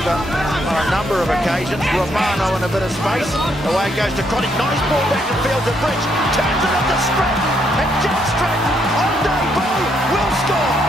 over on a number of occasions. Romano in a bit of space. Away goes to Chronic. Nice ball back to field to Bridge. Turns it up to Stratton. And Jack Stratton on debut will score.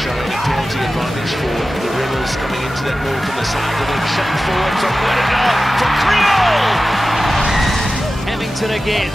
Showing a penalty advantage for the Rebels coming into that ball from the side and then shot forward from Whittaker from Creole. Hamilton again.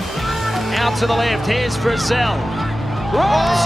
Out to the left. Here's. Rolls it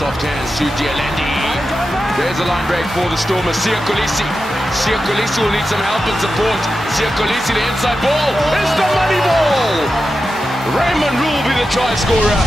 Soft hands to Dialendi. There's a line break for the Stormers. Siya Kolisi. Will need some help and support. Siya Kolisi, the inside ball. It's the money ball. Raymond Rhule will be the try scorer.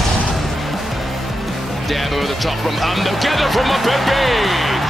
Dab over the top from under. Gather from Mapimpi.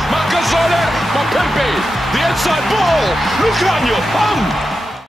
Makazole. Mapimpi. The inside ball. Lukhanyo. Um.